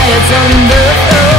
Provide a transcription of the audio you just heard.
riots on the earth.